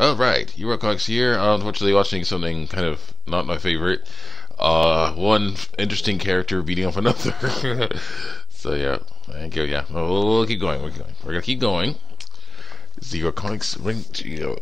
All right, Hero Comics here. Uh, unfortunately, watching something kind of not my favorite. Uh, one interesting character beating up another. so yeah, thank you. Yeah, we'll, we'll, keep going. We're going. We're gonna keep going. Zero Comics you know,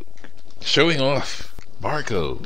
showing off Marco.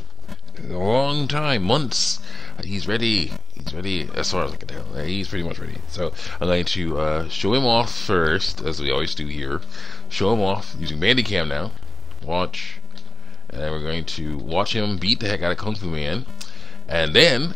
A long time, months. He's ready. He's ready as far as I can tell. He's pretty much ready. So I'm going to uh, show him off first, as we always do here. Show him off using Bandicam now watch, and then we're going to watch him beat the heck out of Kung Fu Man, and then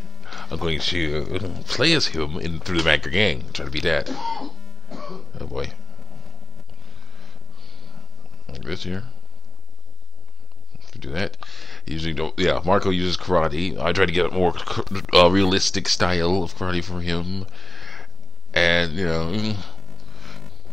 I'm going to play as him in through the Manga Gang, try to beat that. Oh boy, like this here. Do that. Don't. Yeah, Marco uses karate. I try to get a more uh, realistic style of karate for him, and you know,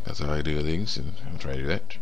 that's how I do things, and I'll try to do that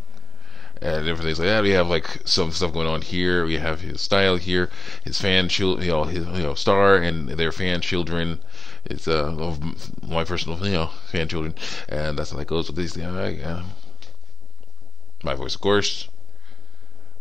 and different things like that. We have like some stuff going on here. We have his style here, his fan children, you know, his you know star and their fan children. It's uh my personal you know fan children, and that's how that goes with these. You know, uh, my voice, of course,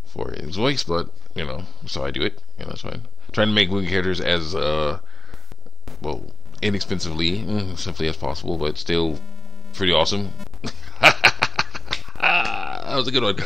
for his voice, but you know, so I do it. You know, that's fine. Trying to make movie characters as uh well inexpensively, mm, simply as possible, but still pretty awesome. that was a good one.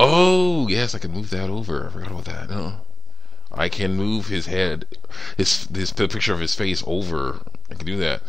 Oh, yes, I can move that over. I forgot about that. No. I can move his head, his his picture of his face over. I can do that.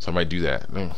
So I might do that. No.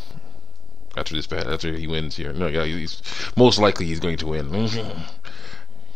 After this bad, after he wins here. No, yeah, he's most likely he's going to win. Mm-hmm.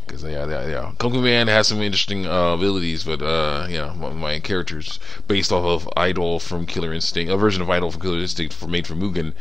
Because yeah, yeah, yeah, Kung Fu Man has some interesting uh, abilities, but uh, yeah, my, my characters based off of Eyedol from Killer Instinct, a version of Eyedol from Killer Instinct for, made from Mugen,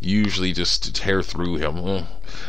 usually just tear through him.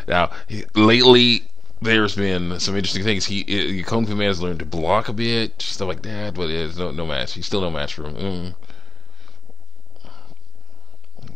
Now, lately there's been some interesting things. He, he Kung Fu Man has learned to block a bit, stuff like that, but it's no no match. He's still no match for him. Mm.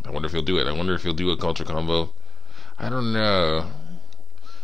I wonder if he'll do it. I wonder if he'll do a culture combo. I don't know.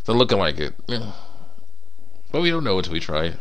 Not looking like it. Yeah. But we don't know until we try.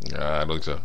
Yeah, I don't think so.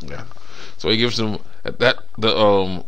Yeah. So he gives him that the um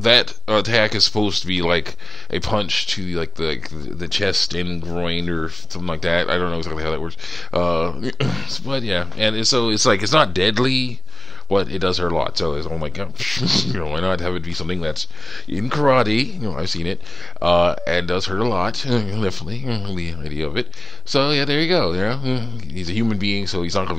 that attack is supposed to be like a punch to like the the chest and groin or something like that. I don't know exactly how that works. Uh, but yeah, and so it's like it's not deadly, but it does hurt a lot. So it's oh my god, you know, why not have it be something that's in karate? You know, I've seen it, uh, and does hurt a lot. Definitely the idea of it. So yeah, there you go. Yeah, he's a human being, so he's not gonna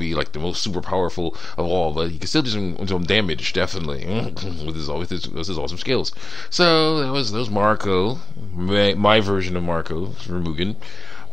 be like the most super powerful of all, but he can still do some, some damage, definitely, with his with his, with his awesome skills. So that was that was Marco, my, my version of Marco for Mugen.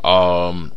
Um,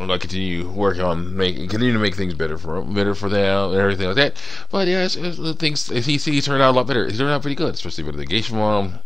I'm gonna continue working on making, continue to make things better for better for them and everything like that. But yeah, it's, it's, things he he turned out a lot better. He turned out pretty good, especially with the Geisha mom.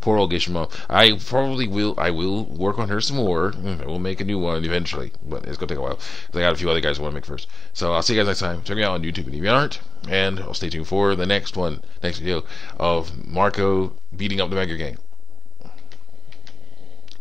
Poor old Geisha mom. I probably will. I will work on her some more. Mm, I will make a new one eventually, but it's gonna take a while. I got a few other guys I want to make first. So I'll see you guys next time. Check me out on YouTube and DeviantArt, and I'll stay tuned for the next one, next video of Marco beating up the Manga Gang.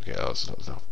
Okay, that's enough.